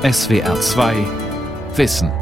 SWR 2 Wissen.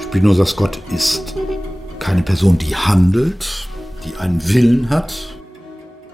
Spinozas Gott ist keine Person, die handelt, die einen Willen hat.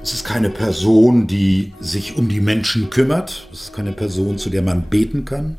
Es ist keine Person, die sich um die Menschen kümmert. Es ist keine Person, zu der man beten kann.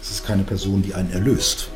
Es ist keine Person, die einen erlöst.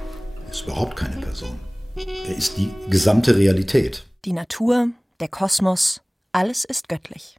Er ist überhaupt keine Person. Er ist die gesamte Realität. Die Natur, der Kosmos, alles ist göttlich.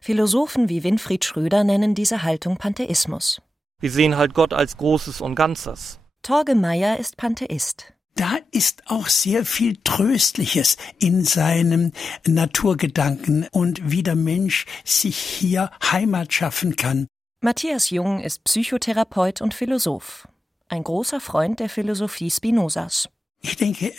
Philosophen wie Winfried Schröder nennen diese Haltung Pantheismus. Wir sehen halt Gott als Großes und Ganzes. Torge Meyer ist Pantheist. Da ist auch sehr viel Tröstliches in seinem Naturgedanken und wie der Mensch sich hier Heimat schaffen kann. Matthias Jung ist Psychotherapeut und Philosoph. Ein großer Freund der Philosophie Spinozas. Ich denke,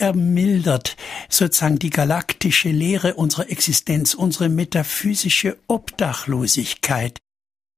er mildert sozusagen die galaktische Lehre unserer Existenz, unsere metaphysische Obdachlosigkeit.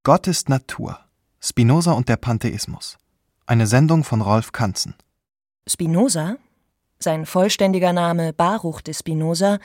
Gott ist Natur. Spinoza und der Pantheismus. Eine Sendung von Rolf Kanzen. Spinoza, sein vollständiger Name Baruch de Spinoza,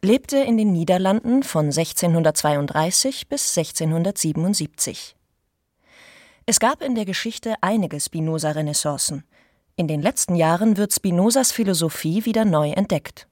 lebte in den Niederlanden von 1632 bis 1677. Es gab in der Geschichte einige Spinoza-Renaissancen. In den letzten Jahren wird Spinozas Philosophie wieder neu entdeckt.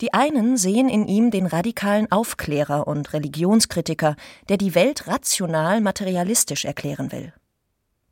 Die einen sehen in ihm den radikalen Aufklärer und Religionskritiker, der die Welt rational materialistisch erklären will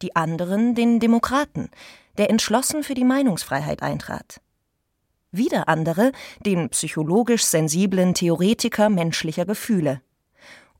die anderen den Demokraten, der entschlossen für die Meinungsfreiheit eintrat. Wieder andere den psychologisch sensiblen Theoretiker menschlicher Gefühle.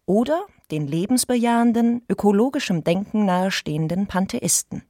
Oder den lebensbejahenden, ökologischem Denken nahestehenden Pantheisten.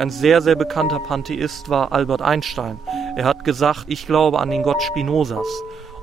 Ein sehr, sehr bekannter Pantheist war Albert Einstein. Er hat gesagt, ich glaube an den Gott Spinozas.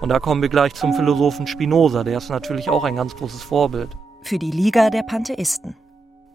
Und da kommen wir gleich zum Philosophen Spinoza, der ist natürlich auch ein ganz großes Vorbild. Für die Liga der Pantheisten.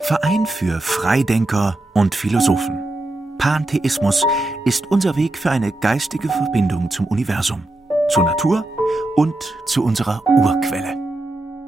Verein für Freidenker und Philosophen. Pantheismus ist unser Weg für eine geistige Verbindung zum Universum, zur Natur und zu unserer Urquelle.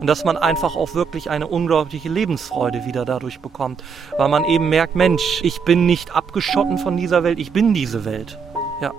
Und dass man einfach auch wirklich eine unglaubliche Lebensfreude wieder dadurch bekommt, weil man eben merkt, Mensch, ich bin nicht abgeschotten von dieser Welt, ich bin diese Welt. Ja.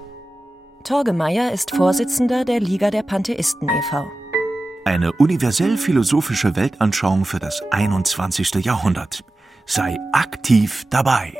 Torge Meyer ist Vorsitzender der Liga der Pantheisten e.V. Eine universell philosophische Weltanschauung für das 21. Jahrhundert. Sei aktiv dabei.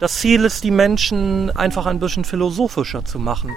Das Ziel ist, die Menschen einfach ein bisschen philosophischer zu machen.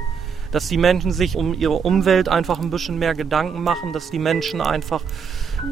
Dass die Menschen sich um ihre Umwelt einfach ein bisschen mehr Gedanken machen, dass die Menschen einfach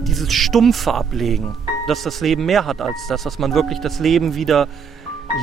dieses Stumpfe ablegen, dass das Leben mehr hat als das, dass man wirklich das Leben wieder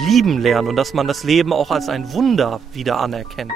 lieben lernt und dass man das Leben auch als ein Wunder wieder anerkennt.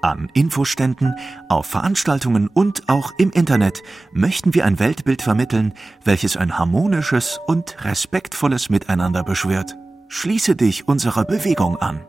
An Infoständen, auf Veranstaltungen und auch im Internet möchten wir ein Weltbild vermitteln, welches ein harmonisches und respektvolles Miteinander beschwört. Schließe dich unserer Bewegung an.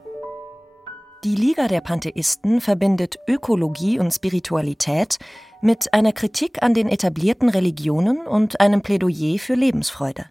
Die Liga der Pantheisten verbindet Ökologie und Spiritualität mit einer Kritik an den etablierten Religionen und einem Plädoyer für Lebensfreude.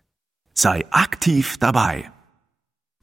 Sei aktiv dabei.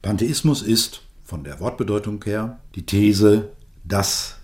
Pantheismus ist, von der Wortbedeutung her, die These, dass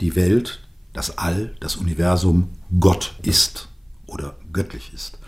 die Welt, das All, das Universum Gott ist oder göttlich ist.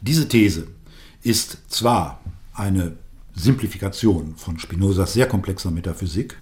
Diese These ist zwar eine Simplifikation von Spinozas sehr komplexer Metaphysik,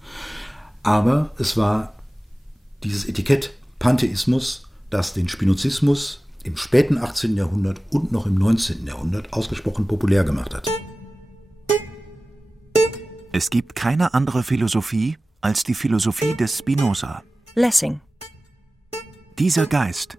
aber es war dieses Etikett Pantheismus, das den Spinozismus im späten 18. Jahrhundert und noch im 19. Jahrhundert ausgesprochen populär gemacht hat. Es gibt keine andere Philosophie, als die Philosophie des Spinoza. Lessing. Dieser Geist,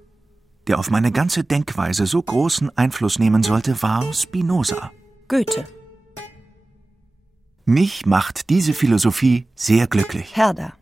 der auf meine ganze Denkweise so großen Einfluss nehmen sollte, war Spinoza. Goethe. Mich macht diese Philosophie sehr glücklich. Herder.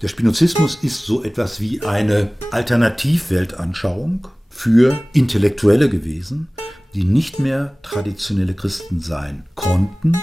Der Spinozismus ist so etwas wie eine Alternativweltanschauung für Intellektuelle gewesen, die nicht mehr traditionelle Christen sein konnten,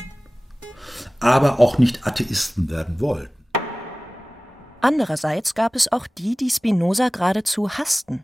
aber auch nicht Atheisten werden wollten. Andererseits gab es auch die, die Spinoza geradezu hassten.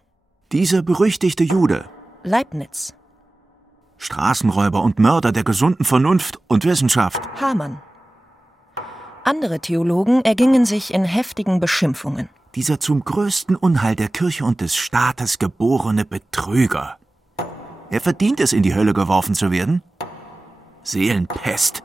Dieser berüchtigte Jude. Leibniz. Straßenräuber und Mörder der gesunden Vernunft und Wissenschaft. Hamann. Andere Theologen ergingen sich in heftigen Beschimpfungen. Dieser zum größten Unheil der Kirche und des Staates geborene Betrüger. Er verdient es, in die Hölle geworfen zu werden. Seelenpest.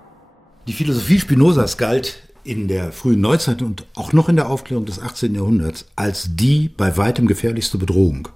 Die Philosophie Spinozas galt in der frühen Neuzeit und auch noch in der Aufklärung des 18. Jahrhunderts als die bei weitem gefährlichste Bedrohung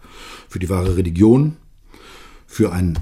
für die wahre Religion, für ein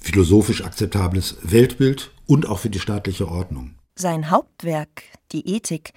philosophisch akzeptables Weltbild und auch für die staatliche Ordnung. Sein Hauptwerk, die Ethik,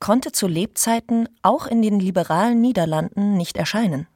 konnte zu Lebzeiten auch in den liberalen Niederlanden nicht erscheinen.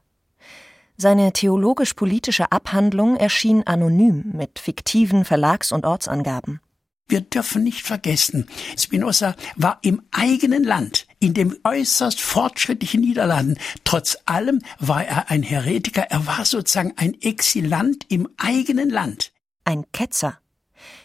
Seine theologisch-politische Abhandlung erschien anonym mit fiktiven Verlags- und Ortsangaben. Wir dürfen nicht vergessen, Spinoza war im eigenen Land, in dem äußerst fortschrittlichen Niederlanden. Trotz allem war er ein Heretiker, er war sozusagen ein Exilant im eigenen Land. Ein Ketzer,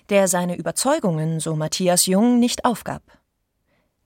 der seine Überzeugungen, so Matthias Jung, nicht aufgab.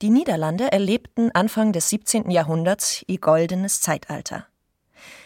Die Niederlande erlebten Anfang des 17. Jahrhunderts ihr goldenes Zeitalter.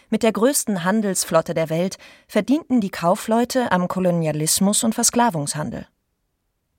Mit der größten Handelsflotte der Welt verdienten die Kaufleute am Kolonialismus und Versklavungshandel.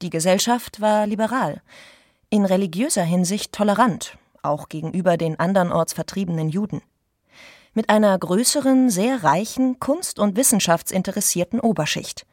Die Gesellschaft war liberal, in religiöser Hinsicht tolerant, auch gegenüber den andernorts vertriebenen Juden. Mit einer größeren, sehr reichen, kunst- und wissenschaftsinteressierten Oberschicht.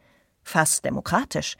Fast demokratisch,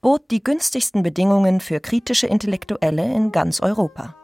bot die günstigsten Bedingungen für kritische Intellektuelle in ganz Europa.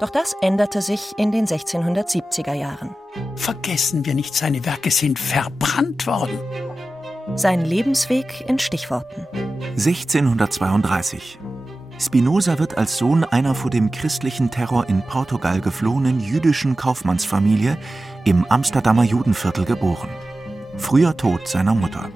Doch das änderte sich in den 1670er Jahren. Vergessen wir nicht, seine Werke sind verbrannt worden. Sein Lebensweg in Stichworten. 1632. Spinoza wird als Sohn einer vor dem christlichen Terror in Portugal geflohenen jüdischen Kaufmannsfamilie im Amsterdamer Judenviertel geboren. Früher Tod seiner Mutter.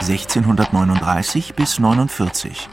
1639 bis 49.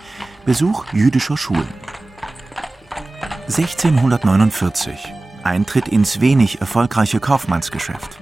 Besuch jüdischer Schulen. 1649. Eintritt ins wenig erfolgreiche Kaufmannsgeschäft.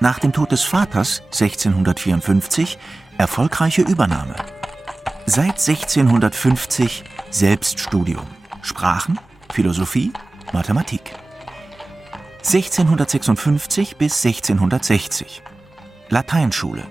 Nach dem Tod des Vaters 1654 erfolgreiche Übernahme. Seit 1650 Selbststudium. Sprachen, Philosophie, Mathematik. 1656 bis 1660 Lateinschule.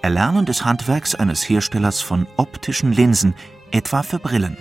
Erlernen des Handwerks eines Herstellers von optischen Linsen, etwa für Brillen.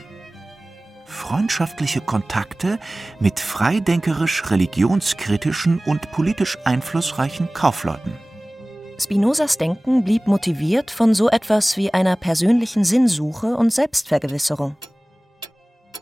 Freundschaftliche Kontakte mit freidenkerisch religionskritischen und politisch einflussreichen Kaufleuten. Spinozas Denken blieb motiviert von so etwas wie einer persönlichen Sinnsuche und Selbstvergewisserung.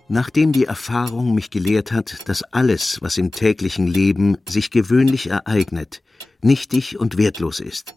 Nachdem die Erfahrung mich gelehrt hat, dass alles, was im täglichen Leben sich gewöhnlich ereignet, nichtig und wertlos ist,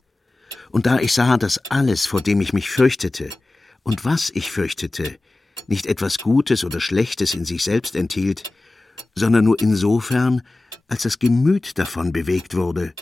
und da ich sah, dass alles, vor dem ich mich fürchtete und was ich fürchtete, nicht etwas Gutes oder Schlechtes in sich selbst enthielt, sondern nur insofern, als das Gemüt davon bewegt wurde,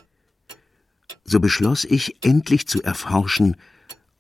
so beschloss ich endlich zu erforschen,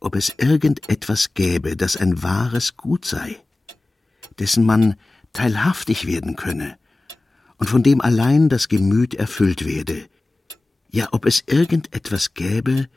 ob es irgendetwas gäbe, das ein wahres Gut sei, dessen man teilhaftig werden könne und von dem allein das Gemüt erfüllt werde, ja ob es irgendetwas gäbe,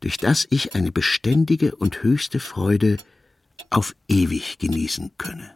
durch das ich eine beständige und höchste Freude auf ewig genießen könne.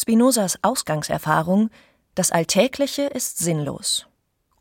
Spinozas Ausgangserfahrung, das Alltägliche ist sinnlos.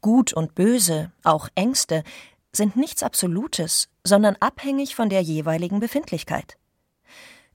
Gut und Böse, auch Ängste, sind nichts Absolutes, sondern abhängig von der jeweiligen Befindlichkeit.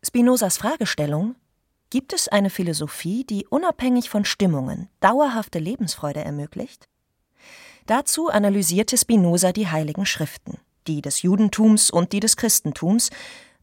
Spinozas Fragestellung Gibt es eine Philosophie, die unabhängig von Stimmungen dauerhafte Lebensfreude ermöglicht? Dazu analysierte Spinoza die heiligen Schriften die des Judentums und die des Christentums,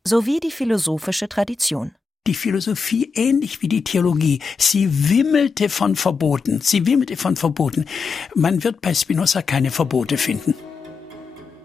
sowie die philosophische Tradition. Die Philosophie, ähnlich wie die Theologie, sie wimmelte von Verboten. Sie wimmelte von Verboten. Man wird bei Spinoza keine Verbote finden.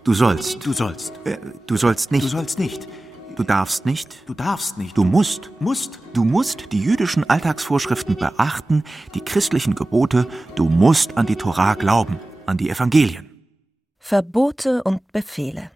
Du sollst, du sollst, äh, du sollst nicht, du sollst nicht. Du darfst nicht, du darfst nicht, du musst, musst, du musst die jüdischen Alltagsvorschriften beachten, die christlichen Gebote, du musst an die Torah glauben, an die Evangelien. Verbote und Befehle.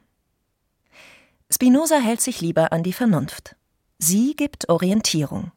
Spinoza hält sich lieber an die Vernunft. Sie gibt Orientierung.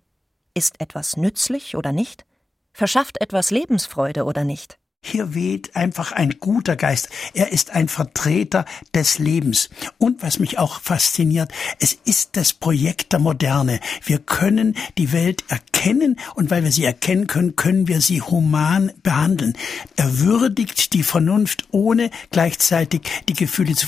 Ist etwas nützlich oder nicht? Verschafft etwas Lebensfreude oder nicht? Hier weht einfach ein guter Geist. Er ist ein Vertreter des Lebens. Und was mich auch fasziniert, es ist das Projekt der Moderne. Wir können die Welt erkennen und weil wir sie erkennen können, können wir sie human behandeln. Er würdigt die Vernunft, ohne gleichzeitig die Gefühle zu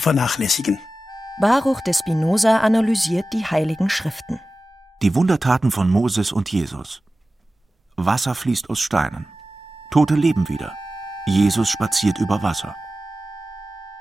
vernachlässigen. Baruch de Spinoza analysiert die heiligen Schriften. Die Wundertaten von Moses und Jesus. Wasser fließt aus Steinen. Tote leben wieder. Jesus spaziert über Wasser.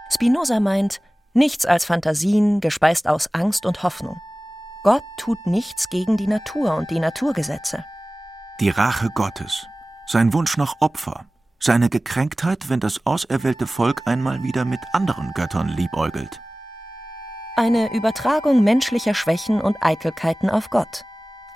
Spinoza meint, nichts als Fantasien, gespeist aus Angst und Hoffnung. Gott tut nichts gegen die Natur und die Naturgesetze. Die Rache Gottes, sein Wunsch nach Opfer, seine Gekränktheit, wenn das auserwählte Volk einmal wieder mit anderen Göttern liebäugelt. Eine Übertragung menschlicher Schwächen und Eitelkeiten auf Gott.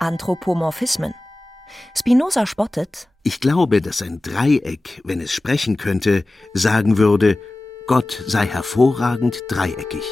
Anthropomorphismen. Spinoza spottet, Ich glaube, dass ein Dreieck, wenn es sprechen könnte, sagen würde, Gott sei hervorragend dreieckig.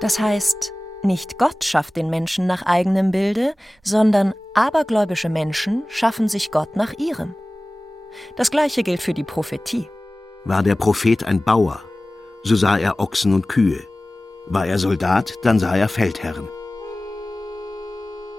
das heißt, nicht Gott schafft den Menschen nach eigenem Bilde, sondern abergläubische Menschen schaffen sich Gott nach ihrem. Das gleiche gilt für die Prophetie. War der Prophet ein Bauer, so sah er Ochsen und Kühe. War er Soldat, dann sah er Feldherren.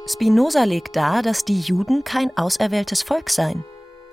Spinoza legt dar, dass die Juden kein auserwähltes Volk seien.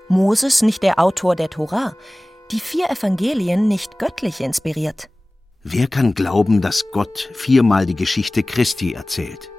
Moses nicht der Autor der Tora, die vier Evangelien nicht göttlich inspiriert. Wer kann glauben, dass Gott viermal die Geschichte Christi erzählt?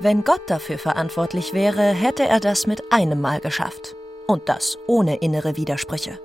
Wenn Gott dafür verantwortlich wäre, hätte er das mit einem Mal geschafft. Und das ohne innere Widersprüche.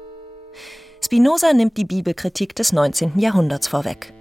Spinoza nimmt die Bibelkritik des 19. Jahrhunderts vorweg.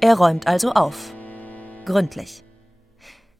Er räumt also auf. Gründlich.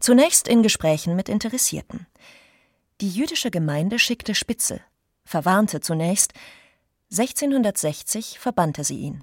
Zunächst in Gesprächen mit Interessierten. Die jüdische Gemeinde schickte Spitzel, verwarnte zunächst. 1660 verbannte sie ihn.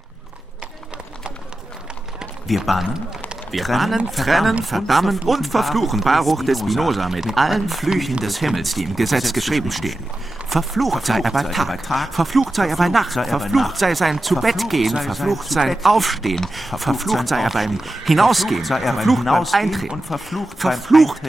Wir bannen, wir bannen, trennen, verdammen und verfluchen Baruch des Spinoza mit allen Flüchen des Himmels, die im Gesetz geschrieben stehen. Verflucht sei er bei Tag, verflucht sei er bei Nacht, verflucht sei sein zu Bett gehen, verflucht sein Aufstehen, verflucht sei er beim Hinausgehen, verflucht beim Eintreten, verflucht, verflucht,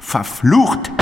verflucht.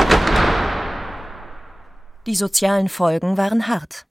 Die sozialen Folgen waren hart.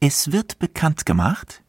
Es wird bekannt gemacht,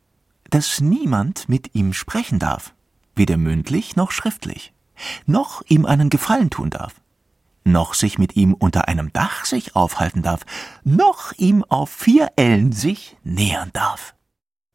dass niemand mit ihm sprechen darf, weder mündlich noch schriftlich, noch ihm einen Gefallen tun darf, noch sich mit ihm unter einem Dach sich aufhalten darf, noch ihm auf vier Ellen sich nähern darf.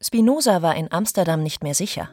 Spinoza war in Amsterdam nicht mehr sicher.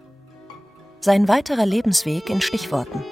Sein weiterer Lebensweg in Stichworten.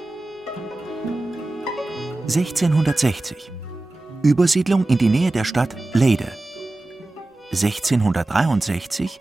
1660 Übersiedlung in die Nähe der Stadt Leyde. 1663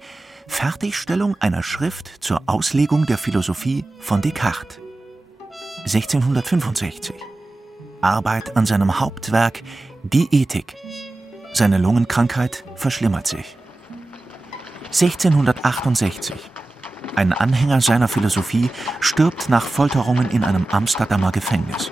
Fertigstellung einer Schrift zur Auslegung der Philosophie von Descartes. 1665 Arbeit an seinem Hauptwerk Die Ethik. Seine Lungenkrankheit verschlimmert sich. 1668 ein Anhänger seiner Philosophie stirbt nach Folterungen in einem Amsterdamer Gefängnis.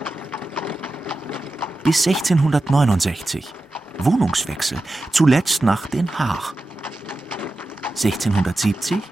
Bis 1669 Wohnungswechsel, zuletzt nach Den Haag. 1670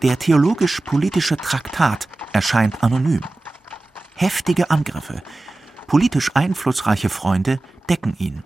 der theologisch-politische Traktat erscheint anonym. Heftige Angriffe, politisch einflussreiche Freunde decken ihn.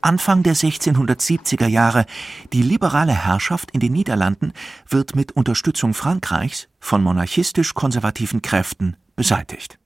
Anfang der 1670er Jahre die liberale Herrschaft in den Niederlanden wird mit Unterstützung Frankreichs von monarchistisch-konservativen Kräften beseitigt.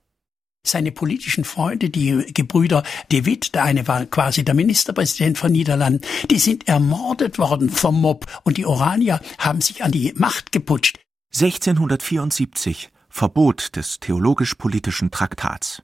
Seine politischen Freunde, die Gebrüder De Witt, der eine war quasi der Ministerpräsident von Niederlanden, die sind ermordet worden vom Mob und die Oranier haben sich an die Macht geputscht. 1674 Verbot des theologisch-politischen Traktats.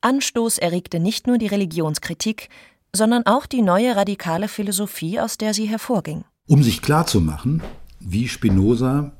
Anstoß erregte nicht nur die Religionskritik, sondern auch die neue radikale Philosophie, aus der sie hervorging. Um sich klarzumachen, wie Spinoza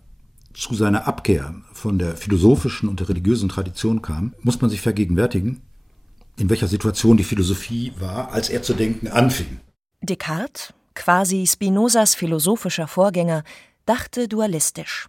zu seiner Abkehr von der philosophischen und der religiösen Tradition kam, muss man sich vergegenwärtigen, in welcher Situation die Philosophie war, als er zu denken anfing. Descartes, quasi Spinozas philosophischer Vorgänger, dachte dualistisch.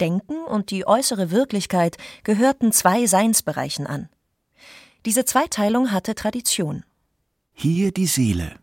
Denken und die äußere Wirklichkeit gehörten zwei Seinsbereichen an. Diese Zweiteilung hatte Tradition. Hier die Seele,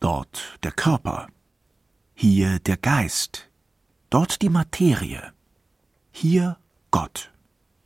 dort der Körper, hier der Geist, dort die Materie, hier Gott,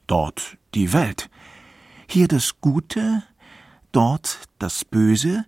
dort die Welt, hier das Gute, dort das Böse,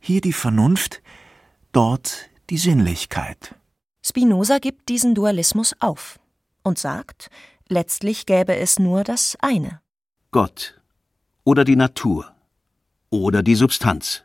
hier die Vernunft, dort die Sinnlichkeit. Spinoza gibt diesen Dualismus auf und sagt, letztlich gäbe es nur das eine. Gott oder die Natur oder die Substanz.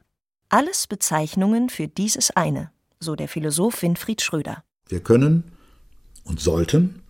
Alles Bezeichnungen für dieses eine, so der Philosoph Winfried Schröder. Wir können und sollten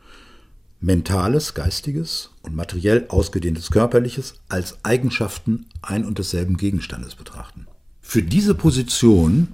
mentales, geistiges und materiell ausgedehntes körperliches als Eigenschaften ein und desselben Gegenstandes betrachten. Für diese Position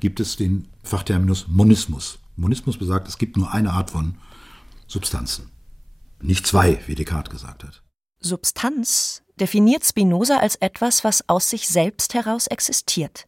gibt es den Fachterminus Monismus. Monismus besagt, es gibt nur eine Art von Substanzen. nicht zwei, wie Descartes gesagt hat. Substanz definiert Spinoza als etwas, was aus sich selbst heraus existiert.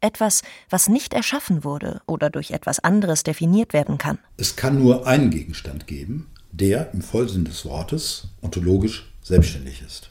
Etwas, was nicht erschaffen wurde oder durch etwas anderes definiert werden kann. Es kann nur einen Gegenstand geben, der im Vollsinn des Wortes ontologisch selbstständig ist.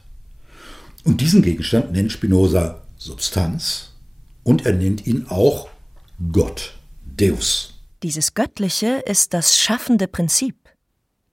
Und diesen Gegenstand nennt Spinoza Substanz und er nennt ihn auch Gott, Deus. Dieses Göttliche ist das schaffende Prinzip,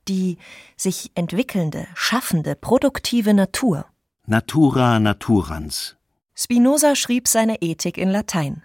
die sich entwickelnde, schaffende, produktive Natur. Natura naturans. Spinoza schrieb seine Ethik in Latein.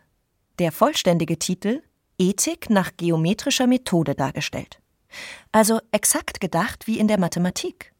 Der vollständige Titel Ethik nach geometrischer Methode dargestellt. Also exakt gedacht wie in der Mathematik.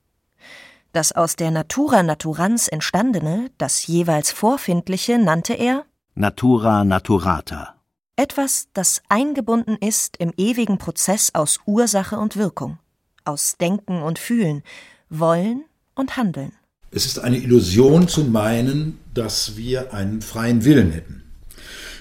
Das aus der Natura naturans entstandene, das jeweils Vorfindliche, nannte er Natura naturata. Etwas, das eingebunden ist im ewigen Prozess aus Ursache und Wirkung, aus Denken und Fühlen, Wollen und Handeln. Es ist eine Illusion zu meinen, dass wir einen freien Willen hätten.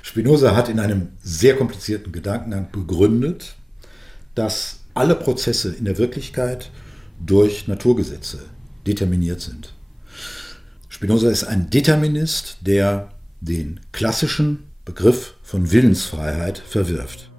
Spinoza hat in einem sehr komplizierten Gedankengang begründet, dass alle Prozesse in der Wirklichkeit durch Naturgesetze determiniert sind. Spinoza ist ein Determinist, der den klassischen Begriff von Willensfreiheit verwirft.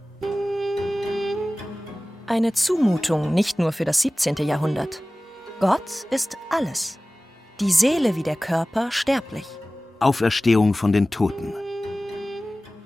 Eine Zumutung nicht nur für das 17. Jahrhundert. Gott ist alles. Die Seele wie der Körper sterblich. Auferstehung von den Toten.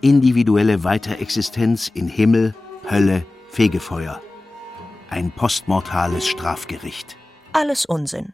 Individuelle Weiterexistenz in Himmel, Hölle, Fegefeuer. Ein postmortales Strafgericht. Alles Unsinn.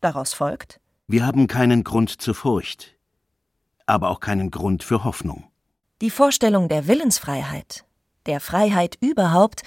Daraus folgt, Wir haben keinen Grund zur Furcht, aber auch keinen Grund für Hoffnung. die Vorstellung der Willensfreiheit, der Freiheit überhaupt,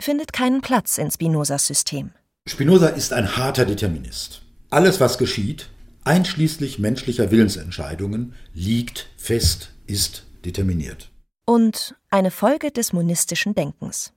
findet keinen Platz in Spinozas System. Spinoza ist ein harter Determinist. Alles, was geschieht, einschließlich menschlicher Willensentscheidungen, liegt fest, ist determiniert. Und eine Folge des monistischen Denkens.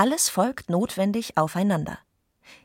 Alles folgt notwendig aufeinander.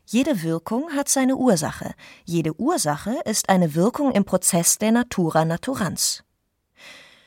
Jede Wirkung hat seine Ursache. Jede Ursache ist eine Wirkung im Prozess der Natura naturans.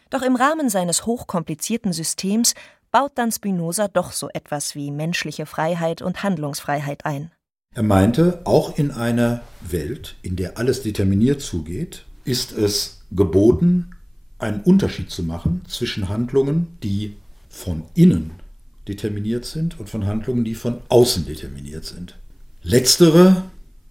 Doch im Rahmen seines hochkomplizierten Systems baut dann Spinoza doch so etwas wie menschliche Freiheit und Handlungsfreiheit ein. Er meinte, auch in einer Welt, in der alles determiniert zugeht, ist es geboten, einen Unterschied zu machen zwischen Handlungen, die von innen determiniert sind und von Handlungen, die von außen determiniert sind. Letztere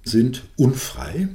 sind unfrei.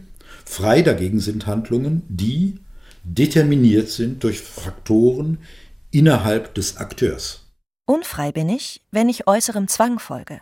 Frei dagegen sind Handlungen, die determiniert sind durch Faktoren innerhalb des Akteurs. Unfrei bin ich, wenn ich äußerem Zwang folge.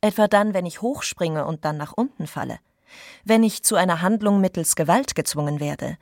Etwa dann, wenn ich hochspringe und dann nach unten falle, wenn ich zu einer Handlung mittels Gewalt gezwungen werde,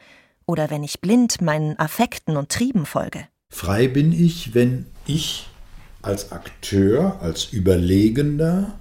oder wenn ich blind meinen Affekten und Trieben folge. Frei bin ich, wenn ich als Akteur, als Überlegender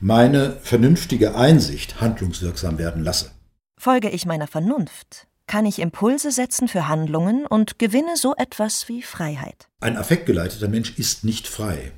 meine vernünftige Einsicht handlungswirksam werden lasse. Folge ich meiner Vernunft, kann ich Impulse setzen für Handlungen und gewinne so etwas wie Freiheit. Ein affektgeleiteter Mensch ist nicht frei.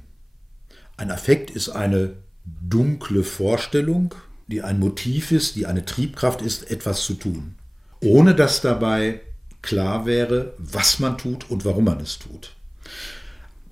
Ein Affekt ist eine dunkle Vorstellung, die ein Motiv ist, die eine Triebkraft ist, etwas zu tun, ohne dass dabei klar wäre, was man tut und warum man es tut.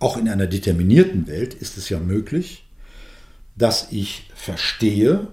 Auch in einer determinierten Welt ist es ja möglich, dass ich verstehe,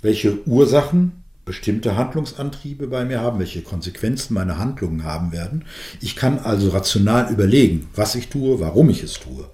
welche Ursachen bestimmte Handlungsantriebe bei mir haben, welche Konsequenzen meine Handlungen haben werden. Ich kann also rational überlegen, was ich tue, warum ich es tue.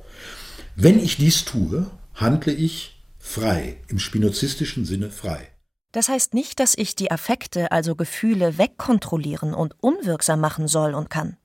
Wenn ich dies tue, handle ich frei, im spinozistischen Sinne frei. Das heißt nicht, dass ich die Affekte, also Gefühle, wegkontrollieren und unwirksam machen soll und kann.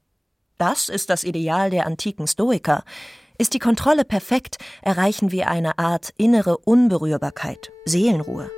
Das ist das Ideal der antiken Stoiker. Ist die Kontrolle perfekt, erreichen wir eine Art innere Unberührbarkeit, Seelenruhe.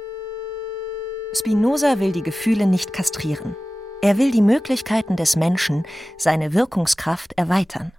Spinoza will die Gefühle nicht kastrieren. Er will die Möglichkeiten des Menschen, seine Wirkungskraft erweitern.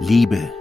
Liebe,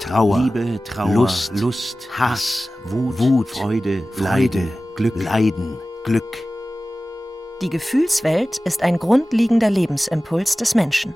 Trauer, Liebe, Trauer Lust, Lust, Hass, Wut, Wut Freude, Freude, Glück, Leiden, Glück. Die Gefühlswelt ist ein grundlegender Lebensimpuls des Menschen.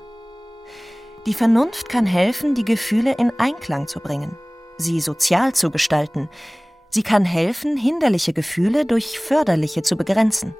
Die Vernunft kann helfen, die Gefühle in Einklang zu bringen, sie sozial zu gestalten. Sie kann helfen, hinderliche Gefühle durch förderliche zu begrenzen.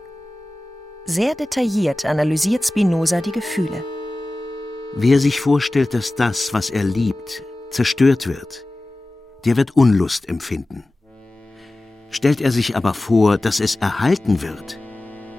Sehr detailliert analysiert Spinoza die Gefühle. Wer sich vorstellt, dass das, was er liebt, zerstört wird, der wird Unlust empfinden. Stellt er sich aber vor, dass es erhalten wird,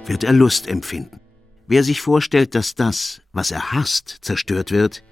wird er Lust empfinden. Wer sich vorstellt, dass das, was er hasst, zerstört wird,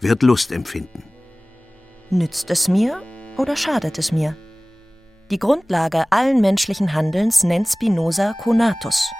wird Lust empfinden. Nützt es mir oder schadet es mir? Die Grundlage allen menschlichen Handelns nennt Spinoza Conatus,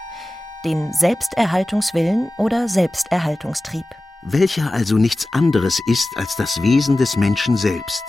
den Selbsterhaltungswillen oder Selbsterhaltungstrieb. Welcher also nichts anderes ist als das Wesen des Menschen selbst,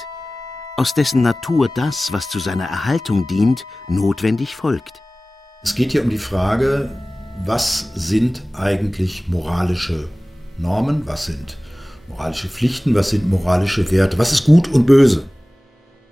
aus dessen Natur das, was zu seiner Erhaltung dient, notwendig folgt. Es geht hier um die Frage, was sind eigentlich moralische Normen, was sind moralische Pflichten, was sind moralische Werte, was ist gut und böse.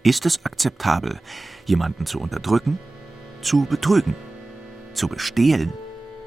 Ist es akzeptabel, jemanden zu unterdrücken, zu betrügen, zu bestehlen,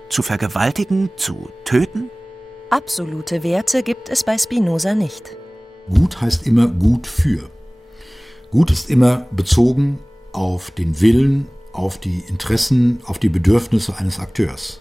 zu vergewaltigen, zu töten? Absolute Werte gibt es bei Spinoza nicht. Gut heißt immer gut für. Gut ist immer bezogen auf den Willen, auf die Interessen, auf die Bedürfnisse eines Akteurs.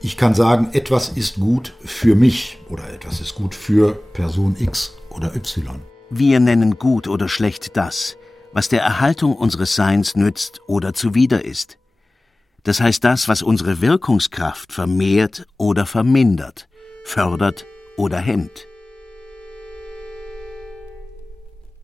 Ich kann sagen, etwas ist gut für mich oder etwas ist gut für Person X oder Y. Wir nennen gut oder schlecht das, was der Erhaltung unseres Seins nützt oder zuwider ist. Das heißt das, was unsere Wirkungskraft vermehrt oder vermindert, fördert oder hemmt.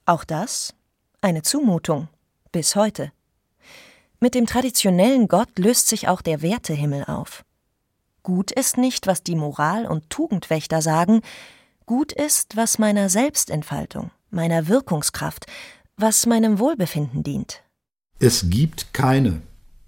Auch das eine Zumutung bis heute. Mit dem traditionellen Gott löst sich auch der Wertehimmel auf. Gut ist nicht, was die Moral- und Tugendwächter sagen, gut ist, was meiner Selbstentfaltung, meiner Wirkungskraft, was meinem Wohlbefinden dient. Es gibt keine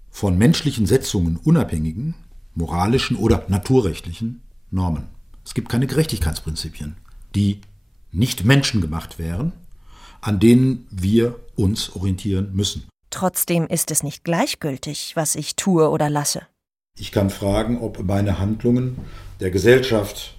von menschlichen Setzungen unabhängigen, moralischen oder naturrechtlichen Normen. Es gibt keine Gerechtigkeitsprinzipien, die nicht menschengemacht wären, an denen wir uns orientieren müssen. Trotzdem ist es nicht gleichgültig, was ich tue oder lasse. Ich kann fragen, ob meine Handlungen der Gesellschaft,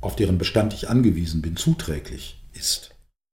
auf deren Bestand ich angewiesen bin, zuträglich ist.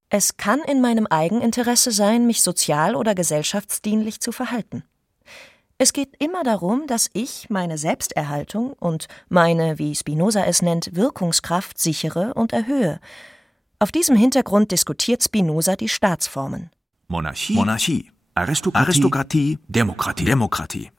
Es kann in meinem Eigeninteresse sein, mich sozial oder gesellschaftsdienlich zu verhalten. Es geht immer darum, dass ich meine Selbsterhaltung und meine, wie Spinoza es nennt, Wirkungskraft sichere und erhöhe. Auf diesem Hintergrund diskutiert Spinoza die Staatsformen. Monarchie, Monarchie Aristokratie, Aristokratie Demokratie, Demokratie.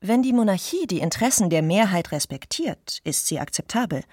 Wenn die Monarchie die Interessen der Mehrheit respektiert, ist sie akzeptabel.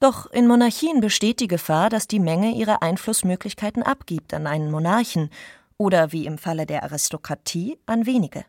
Doch in Monarchien besteht die Gefahr, dass die Menge ihre Einflussmöglichkeiten abgibt an einen Monarchen oder wie im Falle der Aristokratie an wenige.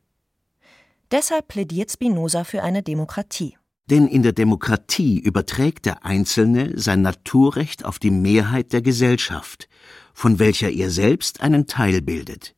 Deshalb plädiert Spinoza für eine Demokratie. Denn in der Demokratie überträgt der Einzelne sein Naturrecht auf die Mehrheit der Gesellschaft, von welcher er selbst einen Teil bildet.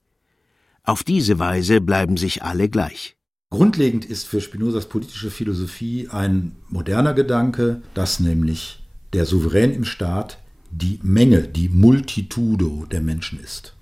Auf diese Weise bleiben sich alle gleich. Grundlegend ist für Spinozas politische Philosophie ein moderner Gedanke, dass nämlich der Souverän im Staat die Menge, die Multitudo der Menschen ist.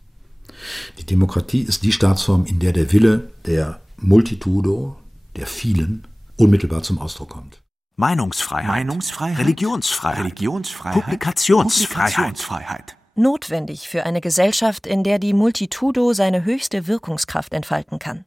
Die Demokratie ist die Staatsform, in der der Wille der Multitudo, der vielen, unmittelbar zum Ausdruck kommt. Meinungsfreiheit, Meinungsfreiheit Religionsfreiheit, Religionsfreiheit Publikationsfreiheit. Publikationsfreiheit. Notwendig für eine Gesellschaft, in der die Multitudo seine höchste Wirkungskraft entfalten kann.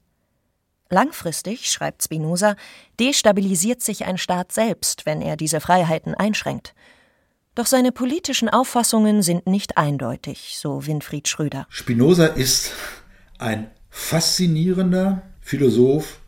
Langfristig, schreibt Spinoza, destabilisiert sich ein Staat selbst, wenn er diese Freiheiten einschränkt. Doch seine politischen Auffassungen sind nicht eindeutig, so Winfried Schröder. Spinoza ist ein faszinierender Philosoph,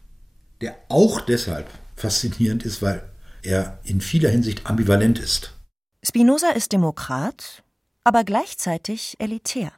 der auch deshalb faszinierend ist, weil er in vieler Hinsicht ambivalent ist. Spinoza ist Demokrat, aber gleichzeitig elitär.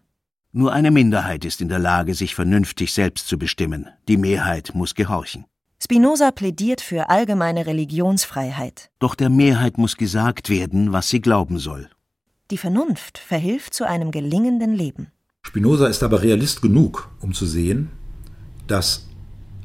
Nur eine Minderheit ist in der Lage, sich vernünftig selbst zu bestimmen. Die Mehrheit muss gehorchen. Spinoza plädiert für allgemeine Religionsfreiheit. Doch der Mehrheit muss gesagt werden, was sie glauben soll. Die Vernunft verhilft zu einem gelingenden Leben. Spinoza ist aber Realist genug, um zu sehen, dass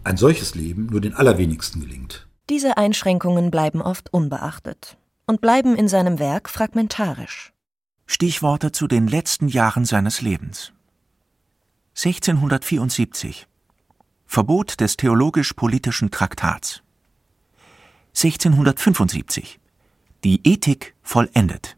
ein solches Leben nur den allerwenigsten gelingt. Diese Einschränkungen bleiben oft unbeachtet und bleiben in seinem Werk fragmentarisch. Stichworte zu den letzten Jahren seines Lebens. 1674 Verbot des theologisch-politischen Traktats. 1675 Die Ethik vollendet.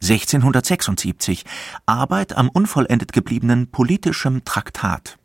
1676 Arbeit am unvollendet gebliebenen politischem Traktat.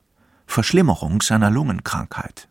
Verschlimmerung seiner Lungenkrankheit.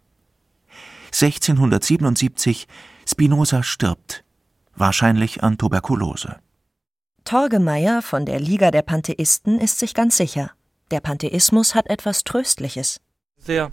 1677 Spinoza stirbt, wahrscheinlich an Tuberkulose Torge Meyer von der Liga der Pantheisten ist sich ganz sicher. Der Pantheismus hat etwas Tröstliches. Sehr,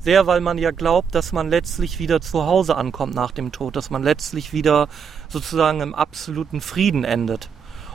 sehr, weil man ja glaubt, dass man letztlich wieder zu Hause ankommt nach dem Tod, dass man letztlich wieder sozusagen im absoluten Frieden endet.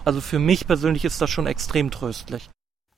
Also für mich persönlich ist das schon extrem tröstlich.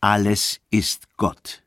Alles ist Gott.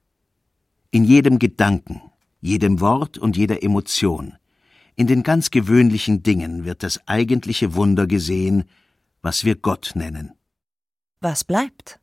In jedem Gedanken, jedem Wort und jeder Emotion, in den ganz gewöhnlichen Dingen wird das eigentliche Wunder gesehen, was wir Gott nennen. Was bleibt?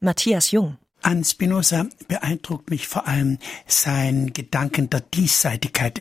Matthias Jung an Spinoza beeindruckt mich vor allem sein Gedanken der Diesseitigkeit.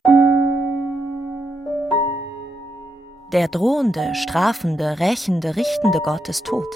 Der drohende, strafende, rächende, richtende Gott ist tot.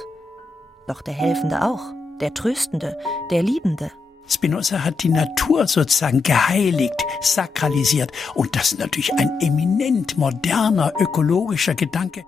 Doch der Helfende auch, der Tröstende, der Liebende. Spinoza hat die Natur sozusagen geheiligt, sakralisiert. Und das ist natürlich ein eminent moderner ökologischer Gedanke.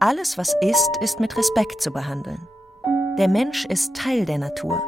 Alles, was ist, ist mit Respekt zu behandeln. Der Mensch ist Teil der Natur,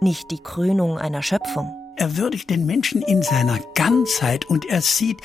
nicht die Krönung einer Schöpfung. Er würdigt den Menschen in seiner Ganzheit und er sieht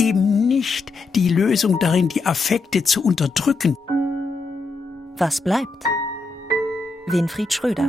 eben nicht die Lösung darin, die Affekte zu unterdrücken. Was bleibt? Winfried Schröder.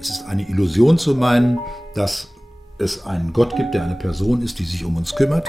Es ist eine Illusion zu meinen, dass es einen Gott gibt, der eine Person ist, die sich um uns kümmert.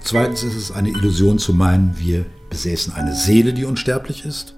Zweitens ist es eine Illusion zu meinen, wir besäßen eine Seele, die unsterblich ist.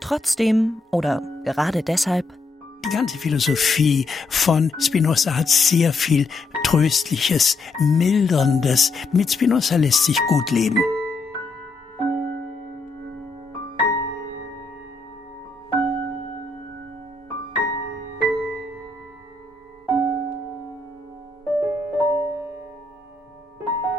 Trotzdem oder gerade deshalb die ganze Philosophie von Spinoza hat sehr viel Tröstliches, Milderndes. Mit Spinoza lässt sich gut leben.